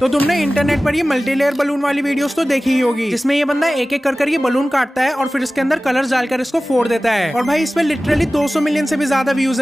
तो तुमने इंटरनेट पर ये मल्टीलेयर बलून वाली वीडियोस तो देखी ही होगी, जिसमें ये बंदा एक एक कर कर ये बलून काटता है और फिर इसके अंदर कलर्स डालकर इसको फोड़ देता है। और भाई इस पर लिटरली 200 मिलियन से भी ज़्यादा व्यूज़